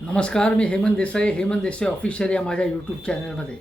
नमस्कार मी हेमंत देसाई हेमंत देसाई ऑफिशियल या माझ्या यूट्यूब चॅनलमध्ये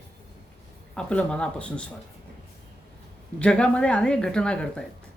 आपलं मनापासून स्वागत. जगामध्ये अनेक घटना घडत आहेत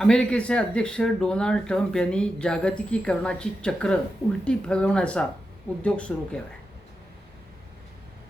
अमेरिकेचे अध्यक्ष डोनाल्ड ट्रम्प यांनी जागतिकीकरणाची चक्र उलटी फिरवण्याचा उद्योग सुरू केला आहे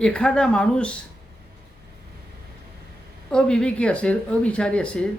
एखादा माणूस अविवेकी असेल अविचारी असेल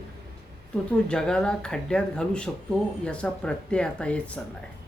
तो तो जगाला खड्ड्यात घालू शकतो याचा प्रत्यय आता येत चालला आहे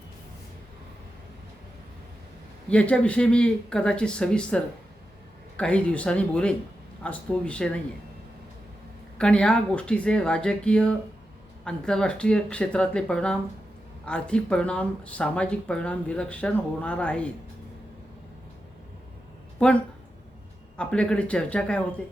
याच्याविषयी मी कदाचित सविस्तर काही दिवसांनी बोलेन. आज तो विषय नाही आहे कारण या गोष्टीचे राजकीय आंतरराष्ट्रीय क्षेत्रातले परिणाम आर्थिक परिणाम सामाजिक परिणाम विलक्षण होणार आहेत. पण आपल्याकडे चर्चा काय होते?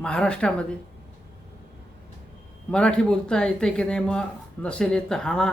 महाराष्ट्रामध्ये मराठी बोलता येते की नाही मग नसेल येत हाणा.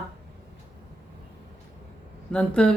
नंतर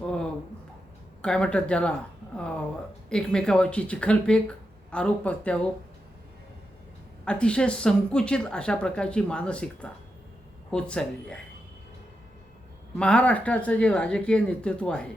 काय म्हणतात ज्याला एकमेकावरची चिखलफेक आरोप प्रत्यारोप अतिशय संकुचित अशा प्रकारची मानसिकता होत चाललेली आहे. महाराष्ट्राचं जे राजकीय नेतृत्व आहे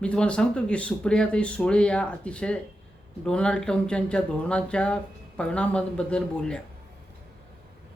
मी तुम्हाला सांगतो की सुप्रियाताई सुळे या अतिशय डोनाल्ड ट्रम्पच्या धोरणाच्या परिणामांबद्दल बोलल्या.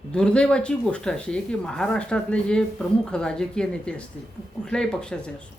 दुर्दैवाची गोष्ट अशी आहे की महाराष्ट्रातले जे प्रमुख राजकीय नेते असतील कुठल्याही पक्षाचे असो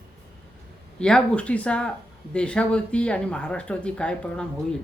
या गोष्टीचा देशावरती आणि महाराष्ट्रावरती काय परिणाम होईल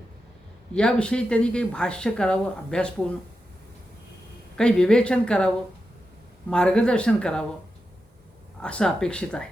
याविषयी त्यांनी काही भाष्य करावं अभ्यासपूर्ण काही विवेचन करावं मार्गदर्शन करावं असं अपेक्षित आहे.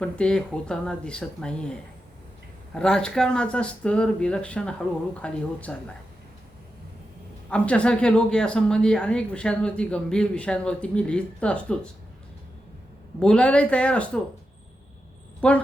पण ते होताना दिसत नाही आहे राजकारणाचा स्तर विलक्षण हळूहळू खाली होत चालला आहे आमच्यासारखे लोक यासंबंधी अनेक विषयांवरती गंभीर विषयांवरती मी लिहित तर असतोच. बोलायलाही तयार असतो. पण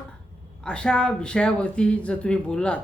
अशा विषयावरती जर तुम्ही बोललात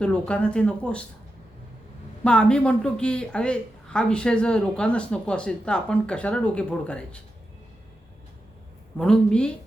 तर लोकांना ते नको असतं. मग आम्ही म्हणतो की अरे हा विषय जर लोकांनाच नको असेल तर आपण कशाला डोकेफोड करायची? म्हणून मी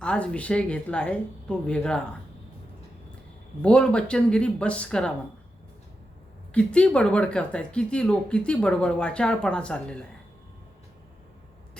आज विषय घेतला आहे तो वेगळा. बोल बच्चनगिरी बस करा म्हणून किती बडबड करतायत किती लोक किती बडबड वाचाळपणा चाललेला आहे.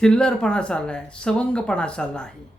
थिल्लरपणा चालला आहे सवंगपणा चालला आहे.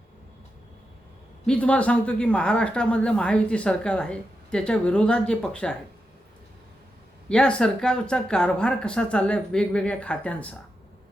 मी तुम्हाला सांगतो की महाराष्ट्रामधलं महायुती सरकार आहे त्याच्या विरोधात जे पक्ष आहेत या सरकारचा कारभार कसा चालला आहे वेगवेगळ्या खात्यांचा?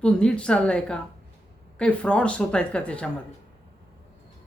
तो नीट चालला आहे का? काही फ्रॉड्स होत आहेत का त्याच्यामध्ये?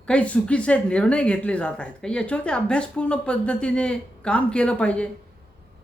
काही चुकीचे निर्णय घेतले जात आहेत का? याच्यावरती अभ्यासपूर्ण पद्धतीने काम केलं पाहिजे.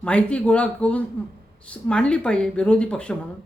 माहिती गोळा करून मांडली पाहिजे विरोधी पक्ष म्हणून.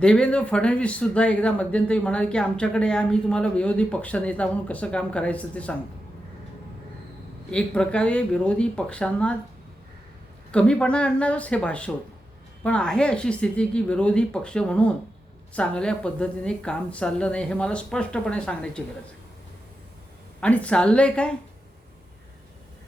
देवेंद्र फडणवीससुद्धा एकदा मध्यंतरी म्हणाले की आमच्याकडे या मी तुम्हाला विरोधी पक्षनेता म्हणून कसं काम करायचं ते सांगतो. एक प्रकारे विरोधी पक्षांना कमीपणा आणणारच हे भाष्य होतं. पण आहे अशी स्थिती की विरोधी पक्ष म्हणून चांगल्या पद्धतीने काम चाललं नाही हे मला स्पष्टपणे सांगण्याची गरज आहे. आणि चाललं आहे काय?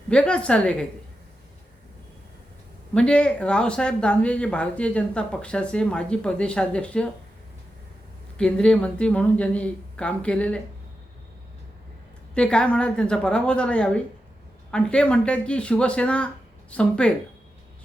वेगळंच चाललं आहे काय ते म्हणजे रावसाहेब दानवे जे भारतीय जनता पक्षाचे माजी प्रदेशाध्यक्ष केंद्रीय मंत्री म्हणून ज्यांनी काम केलेले ते काय म्हणाले? त्यांचा पराभव झाला यावेळी. आणि ते म्हणतात की शिवसेना संपेल.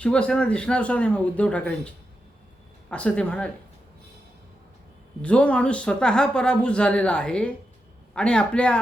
शिवसेना दिसणार सुद्धा नाही मग उद्धव ठाकरेंची. असं ते म्हणाले. जो माणूस स्वतः पराभूत झालेला आहे आणि आपल्या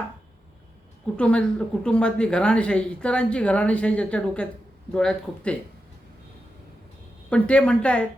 कुटुंब कुटुंबातली घराणेशाही इतरांची घराणेशाही ज्याच्या डोक्यात डोळ्यात खुपते पण ते म्हणतायत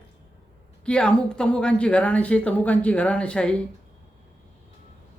की अमुक तमुकांची घराणेशाही तमुकांची घराणेशाही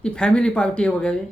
ती फॅमिली पार्टी आहे वगैरे.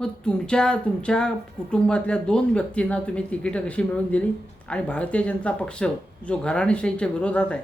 मग तुमच्या तुमच्या कुटुंबातल्या दोन व्यक्तींना तुम्ही तिकीटं कशी मिळवून दिली? आणि भारतीय जनता पक्ष जो घराणेशाहीच्या विरोधात आहे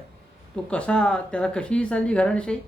तो कसा त्याला कशीही चालली घराणेशाही?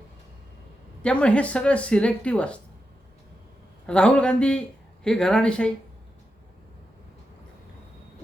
त्यामुळे हे सगळं सिलेक्टिव्ह असतं. राहुल गांधी हे घराणेशाही.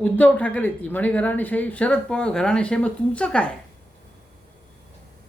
उद्धव ठाकरे ती म्हणे घराणेशाही शरद पवार घराणेशाही मग तुमचं काय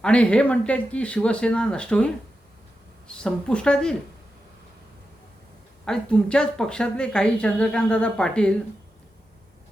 आणि हे म्हणतात की शिवसेना नष्ट होईल संपुष्टात येईल. आणि तुमच्याच पक्षातले काही चंद्रकांतदादा पाटील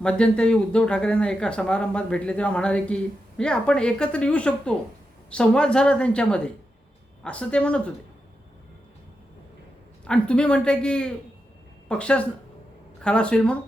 मध्यंतरी उद्धव ठाकरेंना एका समारंभात भेटले तेव्हा म्हणाले की म्हणजे आपण एकत्र येऊ शकतो संवाद झाला त्यांच्यामध्ये. असं ते म्हणत होते. आणि तुम्ही म्हणताय की पक्षच खलास होईल म्हणून?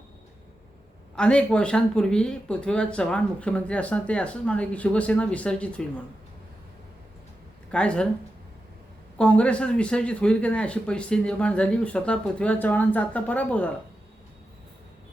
अनेक वर्षांपूर्वी पृथ्वीराज चव्हाण मुख्यमंत्री असताना ते असंच म्हणाले की शिवसेना विसर्जित होईल म्हणून. काय झालं? काँग्रेसच विसर्जित होईल की नाही अशी परिस्थिती निर्माण झाली. स्वतः पृथ्वीराज चव्हाणांचा आत्ता पराभव झाला.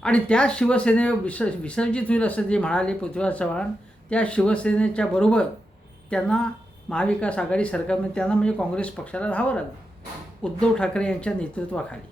आणि त्या शिवसेने विस विसर्जित होईल असं जे म्हणाले पृथ्वीराज चव्हाण त्या शिवसेनेच्या बरोबर त्यांना महाविकास आघाडी सरकारमध्ये त्यांना म्हणजे काँग्रेस पक्षाला धावं लागलं. उद्धव ठाकरे यांच्या नेतृत्वाखाली.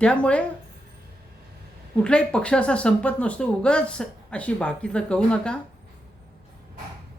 त्यामुळे कुठलाही पक्ष असा संपत नसतो उगाच अशी बाकीचं करू नका.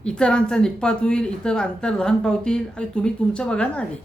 इतरांचा निपात होईल इतर अंतर्धान पावतील. आणि तुम्ही तुमचं बघा ना आधी.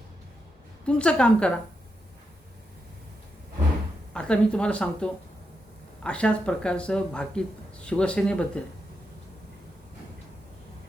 तुमचं काम करा. आता मी तुम्हाला सांगतो अशाच प्रकारचं भाकीत शिवसेनेबद्दल.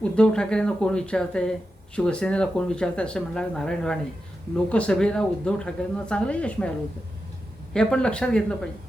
उद्धव ठाकरेंना कोण विचारतंय? शिवसेनेला कोण विचारतंय असं म्हणणार नारायण राणे. लोकसभेला उद्धव ठाकरेंना चांगलं यश मिळालं होतं. हे आपण लक्षात घेतलं पाहिजे.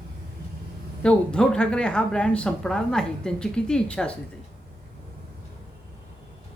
तर उद्धव ठाकरे हा ब्रँड संपणार नाही त्यांची किती इच्छा असली तरी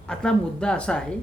आता मुद्दा असा आहे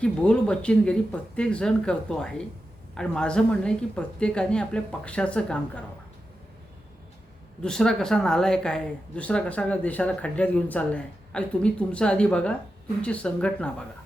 की बोल बच्चनगिरी प्रत्येकजण करतो आहे आणि माझं म्हणणं आहे की प्रत्येकाने आपल्या पक्षाचं काम करावं. दुसरा कसा नालायक आहे दुसरा कसा देशाला खड्ड्यात घेऊन चालला आहे आणि तुम्ही तुमचं आधी बघा तुमची संघटना बघा.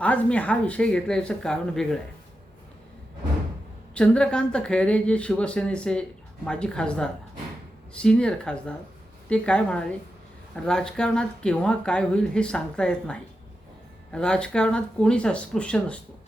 आज मी हा विषय घेतला याचं कारण वेगळं आहे. चंद्रकांत खैरे जे शिवसेनेचे माजी खासदार सिनियर खासदार ते काय म्हणाले? राजकारणात केव्हा काय होईल हे सांगता येत नाही. राजकारणात कोणीच अस्पृश्य नसतो.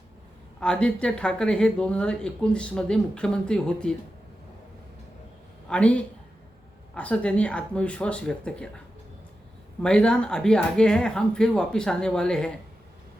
आदित्य ठाकरे हे दोन हजार एकोणीसमध्ये मुख्यमंत्री होतील. आणि असं त्यांनी आत्मविश्वास व्यक्त केला. मैदान अभी आगे है हम फिर वापिस आने वाले हैं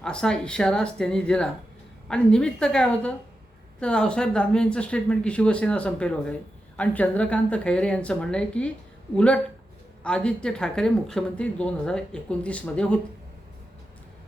असा इशाराच त्यांनी दिला. आणि निमित्त काय होतं? तर रावसाहेब दानवे यांचं स्टेटमेंट की शिवसेना संपेल वगैरे. आणि चंद्रकांत खैरे यांचं म्हणणं आहे की उलट आदित्य ठाकरे मुख्यमंत्री दोन हजार एकोणतीसमध्ये होते.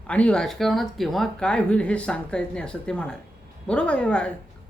आणि राजकारणात केव्हा काय होईल हे सांगता येत नाही असं ते म्हणाले. बरोबर आहे रा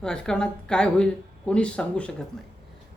राजकारणात काय होईल कोणीच सांगू शकत नाही.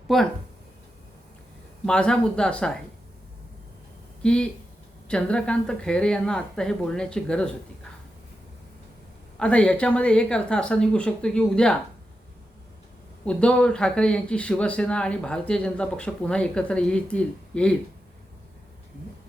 पण माझा मुद्दा असा आहे की चंद्रकांत खैरे यांना आत्ता हे बोलण्याची गरज होती का? आता याच्यामध्ये एक अर्थ असा निघू शकतो की उद्या उद्धव ठाकरे यांची शिवसेना आणि भारतीय जनता पक्ष पुन्हा एकत्र येतील येईल.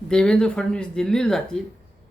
देवेंद्र फडणवीस दिल्लीला जातील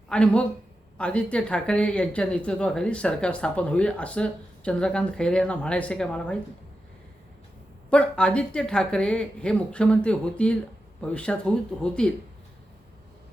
आणि मग आदित्य ठाकरे यांच्या नेतृत्वाखाली सरकार स्थापन होईल असं चंद्रकांत खैरे यांना म्हणायचं का मला माहीत नाही. पण आदित्य ठाकरे हे मुख्यमंत्री होतील भविष्यात होऊ होतील.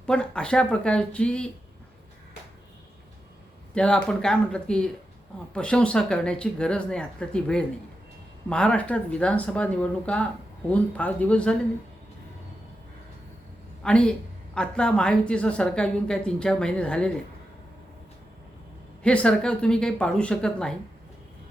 पण अशा प्रकारची त्याला आपण काय म्हणतात की प्रशंसा करण्याची गरज नाही आत्ता ती वेळ नाही. महाराष्ट्रात विधानसभा निवडणुका होऊन फार दिवस झाले नाही आणि आत्ता महायुतीचं सरकार येऊन काही तीन चार महिने झालेले. हे सरकार तुम्ही काही पाडू शकत नाही.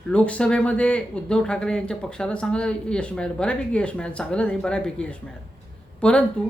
लोकसभेमध्ये उद्धव ठाकरे यांच्या पक्षाला चांगलं यश मिळालं. बऱ्यापैकी यश मिळालं. चांगलं नाही बऱ्यापैकी यश मिळालं. परंतु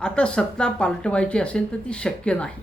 आता सत्ता पालटवायची असेल तर ती शक्य नाही.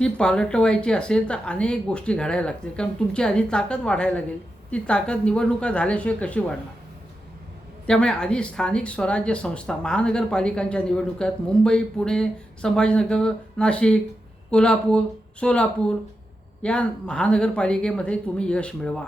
ती पालटवायची असेल तर अनेक गोष्टी घडायला लागतील. कारण तुमची आधी ताकद वाढायला लागेल. ती ताकद निवडणुका झाल्याशिवाय कशी वाढणार? त्यामुळे आधी स्थानिक स्वराज्य संस्था महानगरपालिकांच्या निवडणुकात मुंबई पुणे संभाजीनगर नाशिक कोल्हापूर सोलापूर या महानगरपालिकेमध्ये तुम्ही यश मिळवा.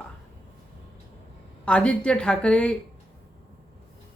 आदित्य ठाकरे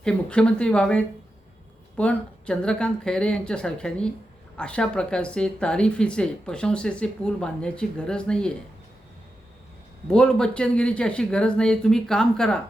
हे मुख्यमंत्री व्हावेत पण चंद्रकांत खैरे यांच्यासारख्यांनी अशा प्रकारचे तारीफीचे प्रशंसेचे पूल बांधण्याची गरज नाही आहे बोल बच्चनगिरीची अशी गरज नाही आहे तुम्ही काम करा.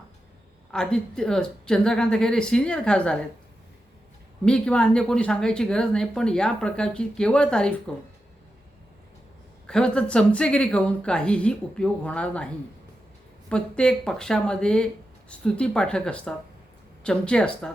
आदित्य चंद्रकांत खैरे सिनियर खासदार आहेत. मी किंवा अन्य कोणी सांगायची गरज नाही पण या प्रकारची केवळ तारीफ करून खरं तर चमचेगिरी करून काहीही उपयोग होणार नाही. प्रत्येक पक्षामध्ये स्तुतीपाठक असतात चमचे असतात.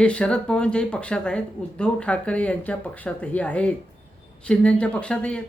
हे शरद पवारांच्याही पक्षात आहेत. उद्धव ठाकरे यांच्या पक्षातही आहेत. शिंद्यांच्या पक्षातही आहेत.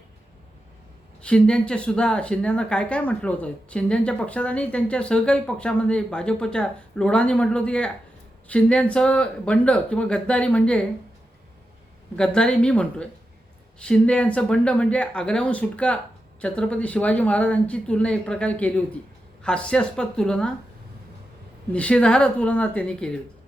शिंद्यांचे सुद्धा शिंद्यांना काय काय म्हटलं होतं? शिंद्यांच्या पक्षात आणि त्यांच्या सहकारी पक्षामध्ये भाजपच्या लोढांनी म्हटलं होतं की शिंद्यांचं बंड किंवा गद्दारी म्हणजे गद्दारी मी म्हणतोय शिंदे यांचं बंड म्हणजे आग्र्याहून सुटका छत्रपती शिवाजी महाराजांची तुलना एक प्रकारे केली होती. हास्यास्पद तुलना निषेधार्ह तुलना त्यांनी केली होती.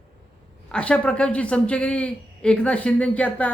अशा प्रकारची चमचेगिरी एकनाथ शिंदेंची आता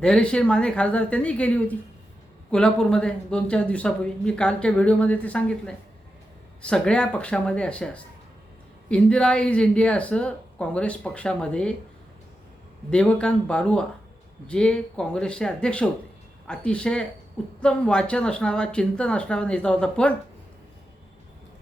धैर्यशील माने खासदार त्यांनी केली होती. कोल्हापूरमध्ये दोन चार दिवसापूर्वी. मी कालच्या व्हिडिओमध्ये ते सांगितलं आहे सगळ्या पक्षामध्ये असे असते. इंदिरा इज इंडिया असं काँग्रेस पक्षामध्ये देवकांत बारुआ जे काँग्रेसचे अध्यक्ष होते अतिशय उत्तम वाचन असणारा चिंतन असणारा नेता होता. पण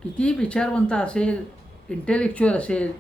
कितीही विचारवंत असेल इंटेलेक्च्युअल असेल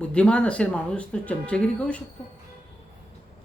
बुद्धिमान असेल माणूस तो चमचेगिरी करू शकतो.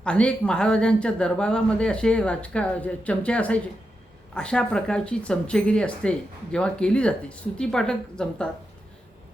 अनेक महाराजांच्या दरबारामध्ये असे राजका चमचे असायचे. अशा प्रकारची चमचेगिरी असते जेव्हा केली जाते. स्तुतीपाठक जमतात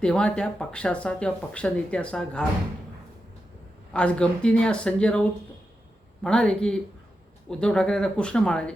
तेव्हा त्या पक्षाचा तेव्हा पक्षनेत्याचा घात आज गमतीने आज संजय राऊत म्हणाले की उद्धव ठाकरेला कृष्ण म्हणाले.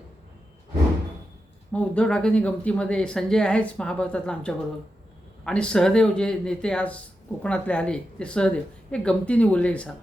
मग उद्धव ठाकरेंनी गमतीमध्ये संजय आहेच महाभारतातला आमच्याबरोबर. आणि सहदेव जे नेते आज कोकणातले आले ते सहदेव हे गमतीने उल्लेख झाला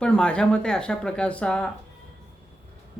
पण माझ्या मते अशा प्रकारचा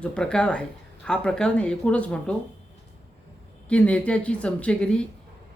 जो प्रकार आहे हा प्रकार नाही एकूणच म्हणतो की नेत्याची चमचेगिरी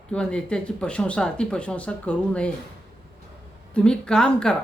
किंवा नेत्याची प्रशंसा अतिप्रशंसा करू नये. तुम्ही काम करा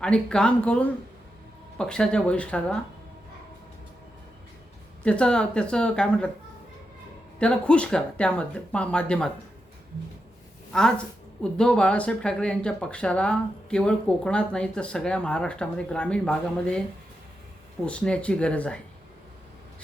आणि काम करून पक्षाच्या वरिष्ठाला त्याचा त्याचं काय म्हणतात त्याला खुश करा त्यामध्ये मा आज उद्धव बाळासाहेब ठाकरे यांच्या पक्षाला केवळ कोकणात नाही तर सगळ्या महाराष्ट्रामध्ये ग्रामीण भागामध्ये पोचण्याची गरज आहे.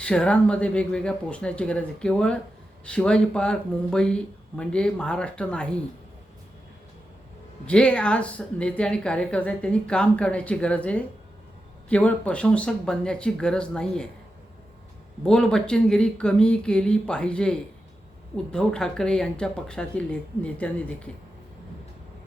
शहरांमध्ये वेगवेगळ्या पोचण्याची गरज आहे. केवळ शिवाजी पार्क मुंबई म्हणजे महाराष्ट्र नाही. जे आज नेते आणि कार्यकर्ते आहेत त्यांनी काम करण्याची गरज आहे. केवळ प्रशंसक बनण्याची गरज नाही आहे. बोल बच्चनगिरी कमी केली पाहिजे उद्धव ठाकरे यांच्या पक्षातील ने नेत्यांनी देखील.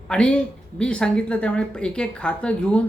आणि मी सांगितलं त्यामुळे एक एक खातं घेऊन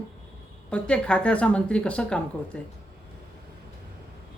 प्रत्येक खात्याचा मंत्री कसं काम करते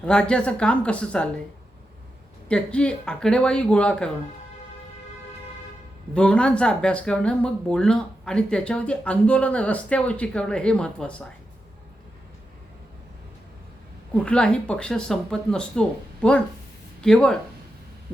राज्याचं काम कसं चाललंय? त्याची आकडेवारी गोळा करणं धोरणांचा अभ्यास करणं मग बोलणं आणि त्याच्यावरती आंदोलन रस्त्यावरची करणं हे महत्त्वाचं आहे. कुठलाही पक्ष संपत नसतो पण केवळ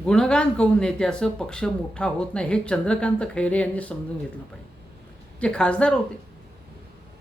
गुणगान करून नेत्याचं पक्ष मोठा होत नाही हे चंद्रकांत खैरे यांनी समजून घेतलं पाहिजे. जे खासदार होते.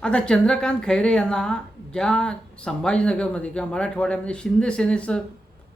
आता चंद्रकांत खैरे यांना ज्या संभाजीनगरमध्ये किंवा मराठवाड्यामध्ये शिंदेसेनेचं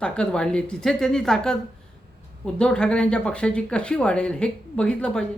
ताकद वाढली तिथे त्यांनी ताकद उद्धव ठाकरे यांच्या पक्षाची कशी वाढेल हे बघितलं पाहिजे.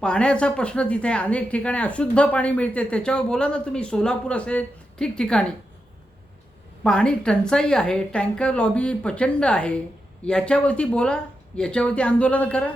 पाण्याचा प्रश्न तिथे अनेक ठिकाणी अशुद्ध पाणी मिळते त्याच्यावर बोला ना तुम्ही सोलापूर असेल ठिकठिकाणी. पाणी टंचाई आहे टँकर लॉबी प्रचंड आहे. याच्यावरती बोला याच्यावरती आंदोलन करा.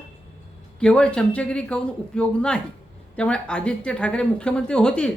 केवळ चमचेगिरी करून उपयोग नाही. त्यामुळे आदित्य ठाकरे मुख्यमंत्री होतील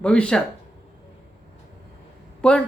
भविष्यात. पण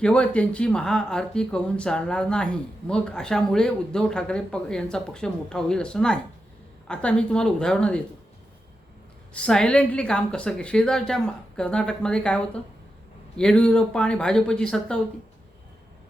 केवळ त्यांची महाआरती करून चालणार नाही. मग अशामुळे उद्धव ठाकरे प यांचा पक्ष मोठा होईल असं नाही. आता मी तुम्हाला उदाहरणं देतो. सायलेंटली काम कसं शेजारच्या कर्नाटकमध्ये काय होतं? येडियुरप्पा आणि भाजपची सत्ता होती.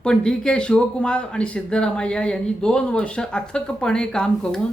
पण डी के शिवकुमार आणि सिद्धरामय्या यांनी दोन वर्ष अथकपणे काम करून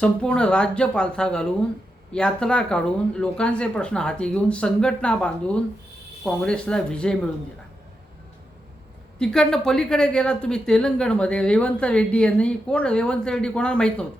संपूर्ण राज्य पालथा घालून यात्रा काढून लोकांचे प्रश्न हाती घेऊन संघटना बांधून काँग्रेसला विजय मिळवून दिला. तिकडनं पलीकडे गेला तुम्ही तेलंगणमध्ये. रेवंत रेड्डी यांनी कोण? रेवंत रेड्डी कोणाला माहीत नव्हतं?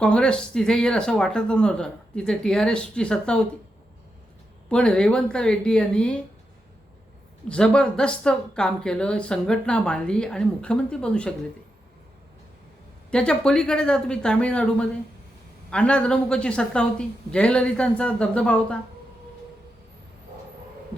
काँग्रेस तिथे येईल असं वाटत नव्हतं. तिथे टी आर एसची सत्ता होती. पण रेवंत रेड्डी यांनी जबरदस्त काम केलं संघटना बांधली आणि मुख्यमंत्री बनू शकले ते. त्याच्या पलीकडे जा तुम्ही तामिळनाडूमध्ये. अण्णा द्रमुकची सत्ता होती जयललितांचा दबदबा होता.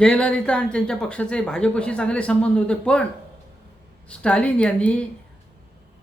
जयललिता आणि त्यांच्या पक्षाचे भाजपशी चांगले संबंध होते पण स्टालिन यांनी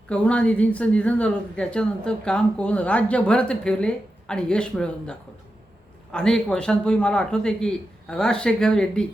करुणानिधींचं निधन झालं होतं. त्याच्यानंतर काम करून राज्यभर ते फिरले आणि यश मिळवून दाखवलं. अनेक वर्षांपूर्वी मला आठवते की राजशेखर रेड्डी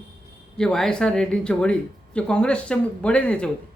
जे वाय एस आर रेड्डींचे वडील जे काँग्रेसचे बडे नेते होते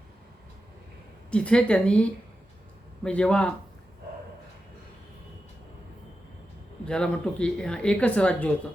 तिथे त्यांनी म्हणजे जेव्हा ज्याला म्हणतो की एकच राज्य होतं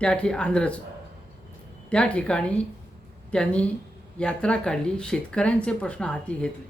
त्या ठि आंध्रचं त्या ठिकाणी त्यांनी यात्रा काढली शेतकऱ्यांचे प्रश्न हाती घेतले.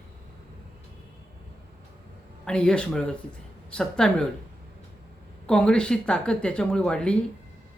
आणि यश मिळवलं तिथे सत्ता मिळवली. काँग्रेसची ताकद त्याच्यामुळे वाढली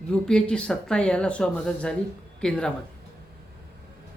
यू पी एची सत्ता यायला सुद्धा मदत झाली. केंद्रामध्ये.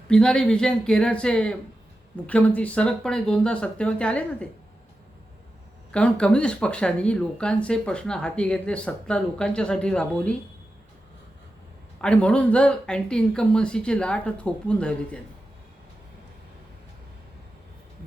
पिनारी विजयन केरळचे मुख्यमंत्री सलगपणे दोनदा सत्तेवरती आले ना ते. कारण कम्युनिस्ट पक्षाने लोकांचे प्रश्न हाती घेतले सत्ता लोकांच्यासाठी राबवली. आणि म्हणून जर अँटी इन्कम्बन्सीची लाट थोपवून धरली त्यांनी.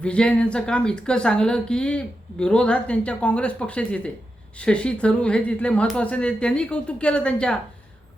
विजयन यांचं काम इतकं चांगलं की विरोधात त्यांच्या काँग्रेस पक्षात येते शशी थरूर हे तिथले महत्त्वाचे नेते त्यांनी कौतुक केलं त्यांच्या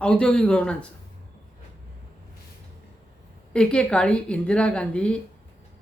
औद्योगिक धोरणांचं. एकेकाळी इंदिरा गांधी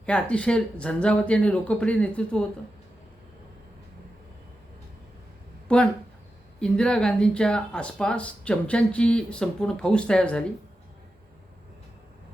हे अतिशय झंझावती आणि लोकप्रिय नेतृत्व होतं. पण इंदिरा गांधींच्या आसपास चमच्यांची संपूर्ण फौज तयार झाली.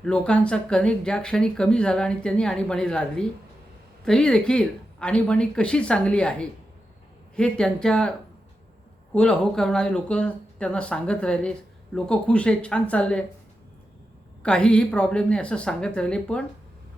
लोकांचा कनेक्ट ज्या क्षणी कमी झाला आणि त्यांनी आणीबाणी लादली तरी देखील आणीबाणी कशी चांगली आहे हे त्यांच्या होल हो करणारे लोक त्यांना सांगत राहिले. लोक खुश आहेत छान चालले. काहीही प्रॉब्लेम नाही असं सांगत राहिले पण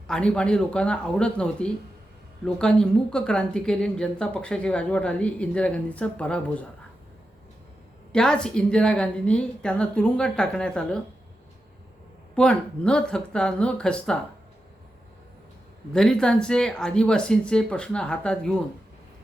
आणीबाणी लोकांना आवडत नव्हती. लोकांनी मूक क्रांती केली आणि जनता पक्षाची राजवट आली इंदिरा गांधीचा पराभव झाला. त्याच इंदिरा गांधींनी त्यांना तुरुंगात टाकण्यात आलं. पण न थकता न खचता दलितांचे आदिवासींचे प्रश्न हातात घेऊन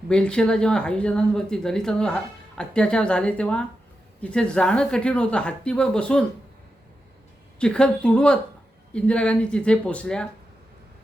बेलशेला जेव्हा हायुजनांवरती दलितांवर हा अत्याचार झाले तेव्हा तिथे जाणं कठीण होतं. हत्तीवर बसून चिखल तुडवत इंदिरा गांधी तिथे पोचल्या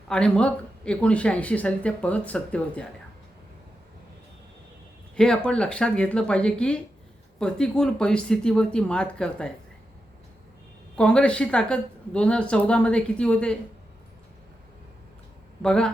आणि मग एकोणीसशे ऐंशी साली त्या परत सत्तेवरती आल्या. हे आपण लक्षात घेतलं पाहिजे की प्रतिकूल परिस्थितीवरती मात करता येते काँग्रेसची ताकद दोन हजार चौदामध्ये किती होते? बघा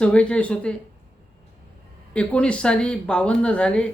चव्वेचाळीस होते. एकोणीस साली बावन्न झाले.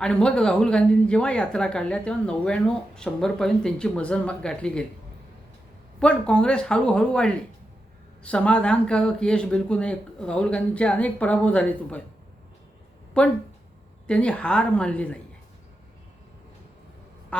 आणि मग राहुल गांधींनी जेव्हा यात्रा काढल्या तेव्हा नव्याण्णव शंभरपर्यंत त्यांची मजल गाठली गेली. पण काँग्रेस हळूहळू वाढली. समाधानकारक यश बिलकुल नाही राहुल गांधींचे अनेक पराभव झाले तुपे पण त्यांनी हार मानली नाही आहे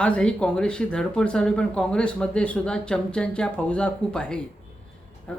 आजही काँग्रेसची धडपड चालू आहे पण काँग्रेसमध्ये सुद्धा चमच्यांच्या फौजा खूप आहेत.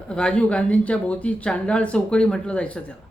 राजीव गांधींच्या भोवती चांडाळ चौकडी म्हटलं जायचं त्याला.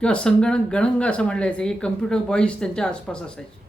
किंवा संगणक गणंग असं म्हणलं जायचं की कम्प्युटर बॉईज त्यांच्या आसपास असायचे.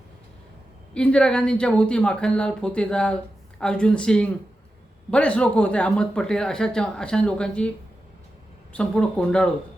इंदिरा गांधींच्या भोवती माखनलाल फोतेदार अर्जुन सिंग बरेच लोक होते अहमद पटेल अशा अशा लोकांची संपूर्ण कोंडाळ होतं.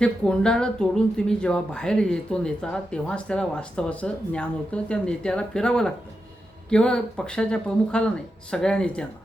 ते कोंडाळं तोडून तुम्ही जेव्हा बाहेर येतो नेता तेव्हाच त्याला वास्तवाचं ज्ञान होतं त्या नेत्याला फिरावं लागतं. केवळ पक्षाच्या प्रमुखाला नाही सगळ्या नेत्यांना.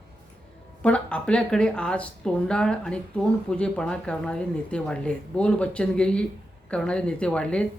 पण आपल्याकडे आज तोंडाळ आणि तोंडपुजेपणा करणारे नेते वाढले आहेत बोल बच्चनगिरी करणारे नेते वाढले आहेत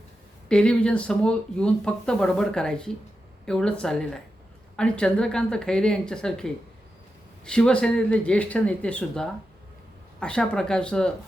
टेलिव्हिजनसमोर येऊन फक्त बडबड करायची एवढंच चाललेलं आहे. आणि चंद्रकांत खैरे यांच्यासारखे शिवसेनेतले ज्येष्ठ नेतेसुद्धा अशा प्रकारचं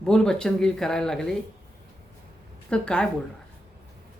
बोल बच्चनगिरी करायला लागले. तर काय बोलणार?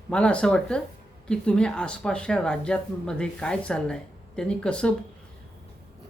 मला असं वाटतं की तुम्ही आसपासच्या राज्यातमध्ये काय चाललं आहे त्यांनी कसं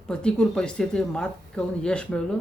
प्रतिकूल परिस्थितीवर मात करून यश मिळवलं.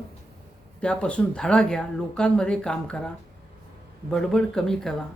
त्यापासून धडा घ्या लोकांमध्ये काम करा बडबड कमी करा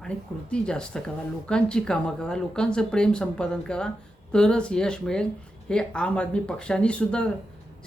आणि कृती जास्त करा. लोकांची कामं करा लोकांचं प्रेम संपादन करा तरच यश मिळेल. हे आम आदमी पक्षांनीसुद्धा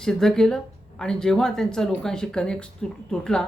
सिद्ध केलं आणि जेव्हा त्यांचा लोकांशी कनेक्ट तुट तुटला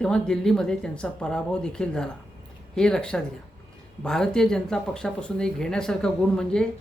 तेव्हा दिल्लीमध्ये त्यांचा पराभव देखील झाला. हे लक्षात घ्या. भारतीय जनता पक्षापासून एक घेण्यासारखा गुण म्हणजे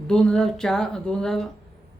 दोन हजार चार दोन हजार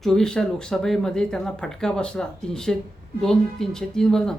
चोवीसच्या लोकसभेमध्ये त्यांना फटका बसला. तीनशे दोन तीनशे तीनवरनं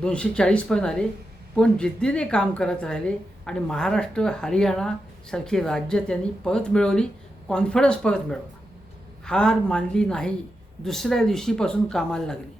दोनशे चाळीसपर्यंत आले. पण जिद्दीने काम करत राहिले आणि महाराष्ट्र हरियाणासारखी राज्य त्यांनी परत मिळवली कॉन्फिडन्स परत मिळवला. हार मानली नाही. दुसऱ्या दिवशीपासून कामाला लागली.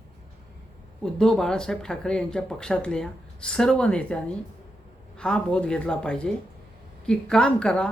उद्धव बाळासाहेब ठाकरे यांच्या पक्षातल्या सर्व नेत्यांनी हा बोध घेतला पाहिजे की काम करा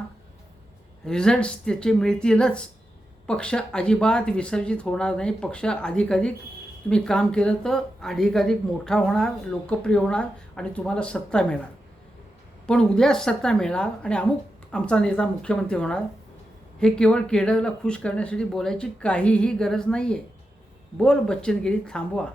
रिझल्ट्स त्याचे मिळतीलच. पक्ष अजिबात विसर्जित होणार नाही. पक्ष अधिकाधिक तुम्ही काम केलं तर अधिकाधिक मोठा होणार लोकप्रिय होणार आणि तुम्हाला सत्ता मिळणार. पण उद्या सत्ता मिळणार आणि अमुक आमचा नेता मुख्यमंत्री होणार हे केवळ केडरला खुश करण्यासाठी बोलायची काहीही गरज नाही आहे बोल बच्चनगिरी थांबवा.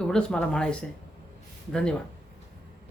एवढंच मला म्हणायचं आहे धन्यवाद.